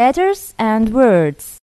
Letters and words.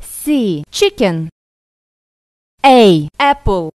C. Chicken. A. Apple.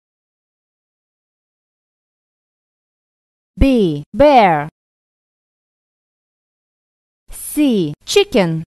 B. Bear. C. Chicken.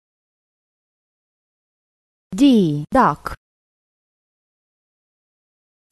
D. Duck.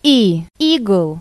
E. Eagle.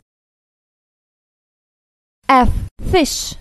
F. Fish.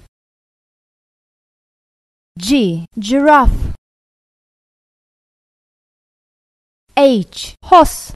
G. Giraffe. H. Horse.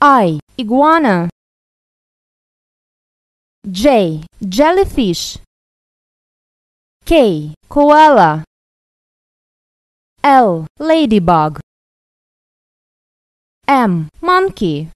I. Iguana. J. Jellyfish. K. Koala. L. Ladybug. M. Monkey.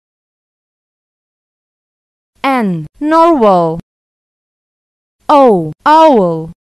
N. Narwhal. O. Owl.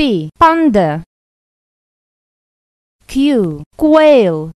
P. Panda. Q. Quail.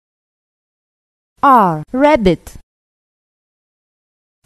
R. Rabbit.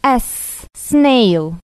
S. Snail.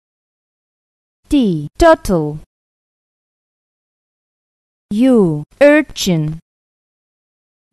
T. Turtle. U. Urchin.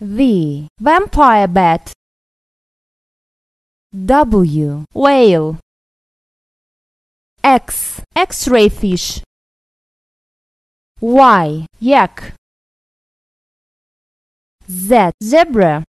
V. Vampire bat. W. Whale. X. X-ray fish. Y. Yak. Z. Zebra.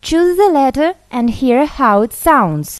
Choose the letter and hear how it sounds.